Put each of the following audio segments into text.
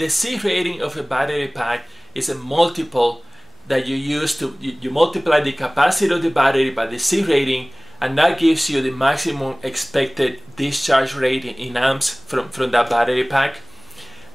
the C rating of a battery pack is a multiple that you use to you, you multiply the capacity of the battery by the C rating and that gives you the maximum expected discharge rate in amps from, from that battery pack.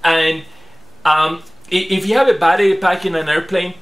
And um, if you have a battery pack in an airplane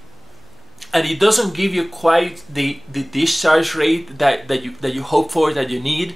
and it doesn't give you quite the, the discharge rate that, that, you, that you hope for, that you need,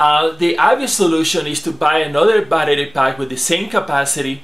uh, the obvious solution is to buy another battery pack with the same capacity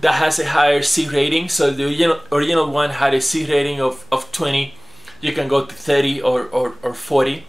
that has a higher C rating. So the original, original one had a C rating of, of 20. You can go to 30 or, or, or 40.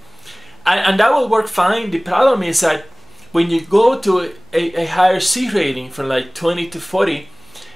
And, and that will work fine. The problem is that when you go to a, a higher C rating from like 20 to 40,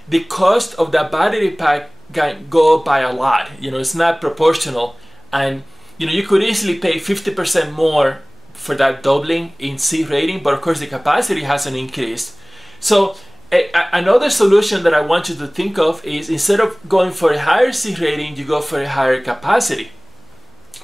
the cost of that battery pack can go up by a lot. You know, it's not proportional. And, you know, you could easily pay 50% more for that doubling in C rating, but of course the capacity hasn't increased. So another solution that I want you to think of is instead of going for a higher C rating, you go for a higher capacity.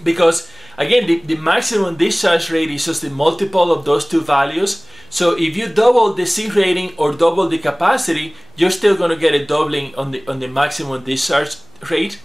Because again, the, the maximum discharge rate is just the multiple of those two values. So if you double the C rating or double the capacity, you're still going to get a doubling on the on the maximum discharge rate.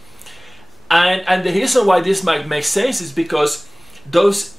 And and the reason why this might make sense is because those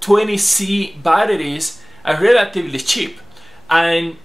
20C batteries are relatively cheap. And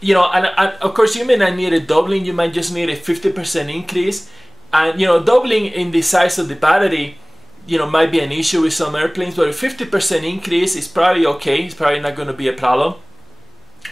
you know, and, and, of course you may not need a doubling, you might just need a 50% increase. And you know, doubling in the size of the battery, you know, might be an issue with some airplanes, but a 50% increase is probably okay. It's probably not going to be a problem.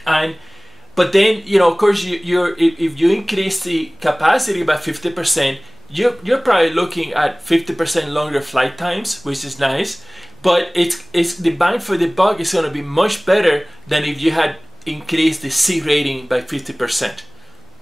And but then, you know, of course, you, you're if, if you increase the capacity by 50%, you're, you're probably looking at 50% longer flight times, which is nice. But it's, it's the bang for the buck is going to be much better than if you had increased the C rating by 50%.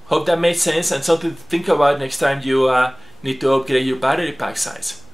Hope that made sense and something to think about next time you uh, need to upgrade your battery pack size.